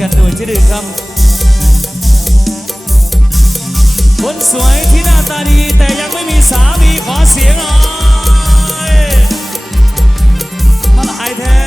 กันโดยที่ดึงครับ คนสวยที่หน้าตาดีแต่ยังไม่มีสามีขอเสียงหน่อยมันหายแท้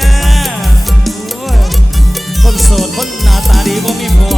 คนโสดคนหน้าตาดีบ่มีผัว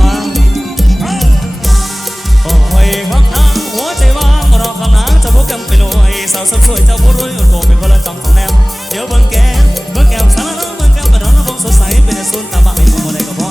โอ้ยข้างนางหัวใจว่างรอข้างนางจะพบกันไปรวยสาวสวย เจ้าผู้รวยโกเป็นคนละจองของแนมเดี๋ยวเบิ่งแก้เบิ่งแก้มสารน้องเบิ่งแก้กระดอนน้องสดใสเป็นส่วนตาบ้าให้ผมบ่ได้ก็พอ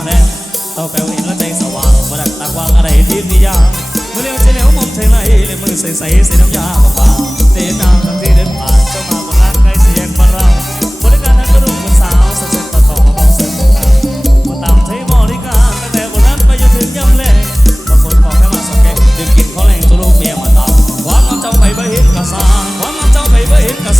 ต่อแปลวเห็นว่าใจสว่างปรดักตากวางอะไรที่นิยามเมื่อเร็วจะเร็วมองใจไหลเลยมือใสใสใสน้ำยาบางๆเตะนางทั้งที่เดินผ่านเจ้ามา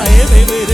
I am a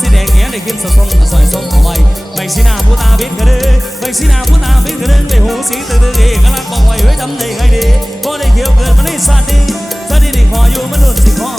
สีแดงเงี้ยได้กินสะสมสอยส้มเอาไว้ไปสีหน้าผู้ตาบิดกระเดือไปสีหน้าผู้ตาบิดกระเดือไปหูสีตื่นตื่นเอกลักษณ์บอกไว้ไว้ทำได้ไงดีก็ได้เขียวเกิดมาในชาตินี้ชาตินี้ขออยู่มันุษย์สิขอ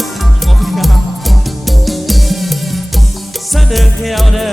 ขอบคุณครับเสด็จเที่ยวเด้อ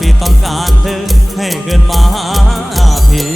พี่ต้องการเธอให้เกินมาพี่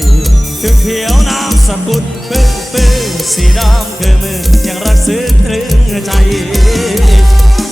ถึงเขียวน้ำสกุลปื้อปื้อสีดำคือมือยังรักซึ้งตรึงใจ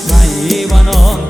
ไม่ว่าน้อง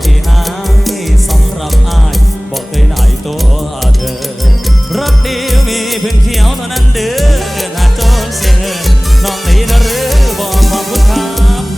มีเพียงเขียวเท่านั้นเด้อถ้าโจนเสียเงินน้องได้ยินหรือบอกความคุณค่า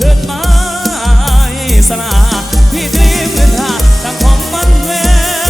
ขึ้นมาให้สนาพี่เตรียมเงินทาตั้งของมันเว้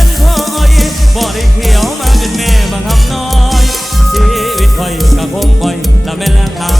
นคอยบอกได้เขียวมาเป็นแม่บางคำน้อยชีวิตคอยกับคงคอยและแม่และทา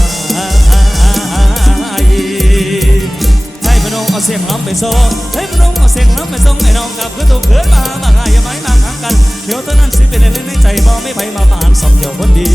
ให้พนมเอาเสียงล้ำไปส่งให้พนมเอาเสียงล้ำไปส่งให้น้องกับคือตัวเขินมามาหายไม้มาง กันเดี๋ยวเท่านั้นสิเป็นเรื่องในใจบ่ไม่ไปมาปานสองเดียวคนดี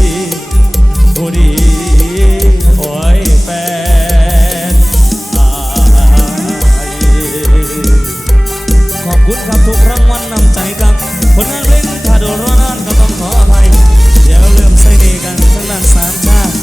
ผู้ดีโอ้ยแฟนอายขอบคุณครับทุกรางวัลนำใจครับผลงานเพลงถ้าโดนร้อนานก็ต้องขออภัยเดี๋ยวเริ่มใส่ดีกันทั้งนั้นสามชาติ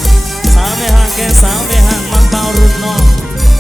สาวในห้างแกสาวในห้างมักเบารุ่นน้อง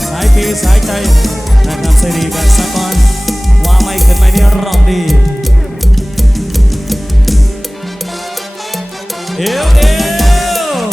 สายปีสายใจนะครับสดีกันสักก่อนว่าไม่ขึ้นไม่นี่ร้องดี เอวเอว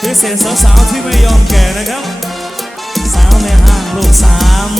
พิเศษสาวๆที่ไม่ยอมแก่นะครับ สาวในห้างลูกสาม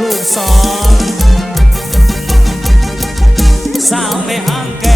ลูกสองสาวในห้างแก่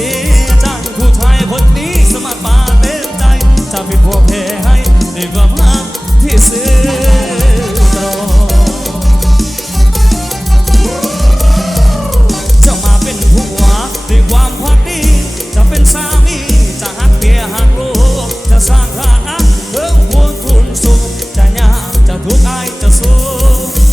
ดีจ้างผู้ชายคนนี้สมัครมาเต็มใจจะเป็นพวกเพให้ด้วยความรักที่ซื่อ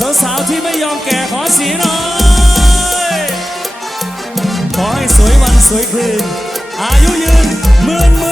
สาวๆที่ไม่ยอมแก่ขอสีหน่อย ขอให้สวยวันสวยคืน อายุยืนหมื่นหมื่น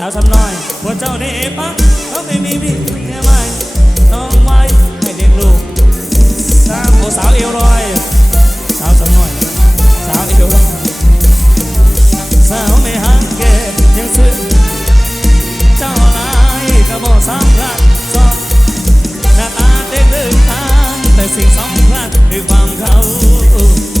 สิ่งสองพลาดด้วยความเขา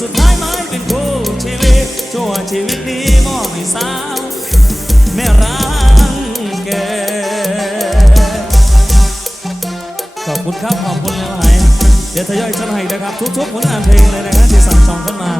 สุดท้ายไม้เป็นคู่ชีวิตชั่วชีวิตนี้มอบให้สาวแม่รังแกขอบคุณครับขอบคุณหล้วไหเดี๋ยวทยอยชั้นให้นะครับ ทุกๆผลงานเพลงเลยนะครับที่สั่งจองเข้ามา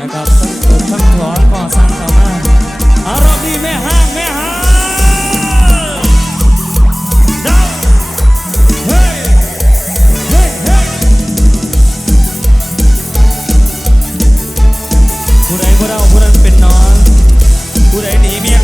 นะครับทั้งทั้ถอนก่อสร้างต่อมาอารมณ์ดีแม่ห้างแม่ห้าง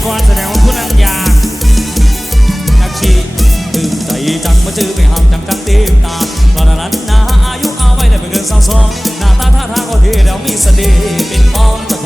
ก่อแสดงว่าผู้นั้นยากนักชีตื่นใจจังมาจื้อไปห่างจังจังตีมตาตารันนาอายุเอาไว้ได้ไม่เกินสาวสองหน้าตาท่าทางก็ดีแล้วมีเสน่ห์เป็นปอนตะ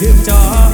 thương cho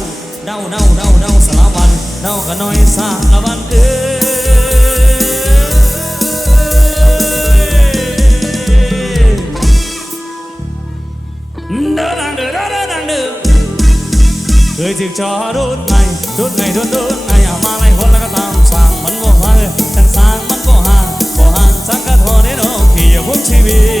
Người dịp cho đốt này, đốt này đốt đốt này. À ma này hôn là các làm sáng mắn có hoa người Thằng sáng mắn có hàng, có hàng sáng cắt hoa đến ô kỳ ở chi vì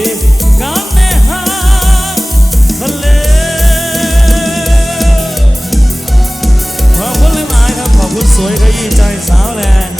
คุณสวยขยี้ใจสาวแลน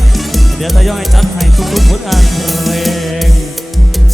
เดี๋ยวทยอยจัดให้ทุกทุกคผลงานเพลง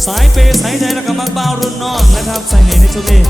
สายเปสายใจแล้วก็มักบ้ารุ่นน้องนะครับใส่ในในชุดนี้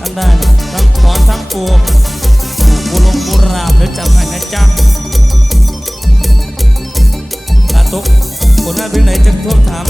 ทั้งด้านทั้งถอนทั้งปวกบุลงบุราบเดี๋ยวจับให้นะจ๊ะตาตุกผลงานเพลงไหนจะท่วงถาม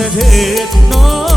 said, hey, no.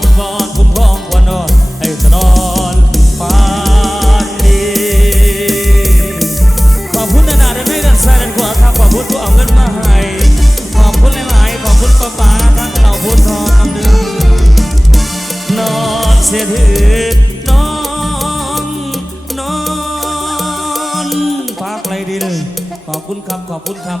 อบคุณครับ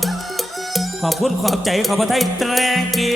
ขอบคุณขอบใจขอบพระไทยแตรงกิ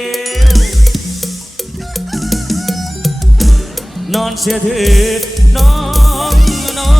วนอนเสียถือน้องน้อ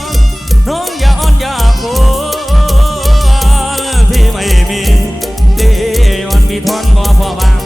งน้องอย่าอ่อนอย่าโคพี่ไม่มีเดียวันมีทอนบ่พอบาง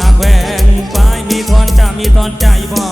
อาแหวงปลายมีทอนจะมีทอนใจบ่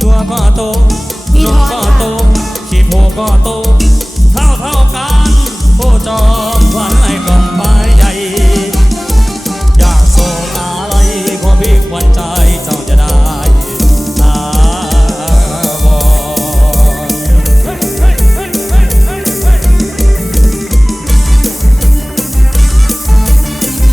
ตัวก็โตนมก็โตขี้โพก็โต จอมขวันไล่กล่อม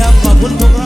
ครับขอบคุณทุก